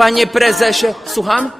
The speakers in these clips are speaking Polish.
Panie prezesie, słucham?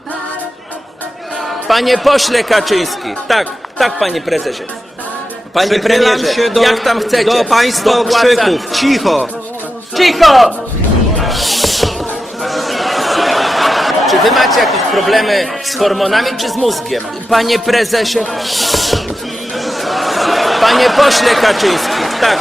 Panie pośle Kaczyński. Tak, tak, panie prezesie. Panie Przychylam premierze, się do, jak tam chcecie. do Państwa Dopłaca- okrzyków. Cicho. Cicho! Czy wy macie jakieś problemy z hormonami czy z mózgiem? Panie prezesie. Panie pośle Kaczyński. Tak.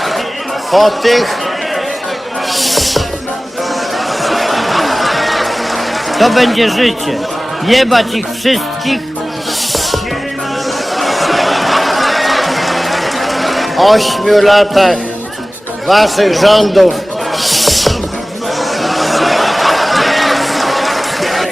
Po tych To będzie życie. Jebać ich wszystkich ośmiu latach waszych rządów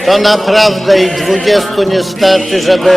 to naprawdę i dwudziestu nie starczy, żeby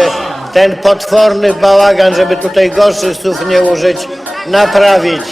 ten potworny bałagan, żeby tutaj gorszych słów nie użyć, naprawić.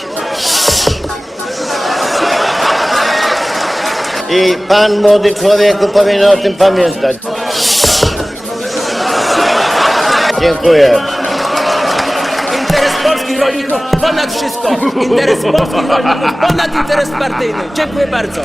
I pan młody człowieku powinien o tym pamiętać. Dziękuję. Interes polskich rolników ponad wszystko. Interes polskich rolników ponad interes partyjny. Dziękuję bardzo.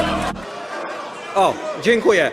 O, dziękuję.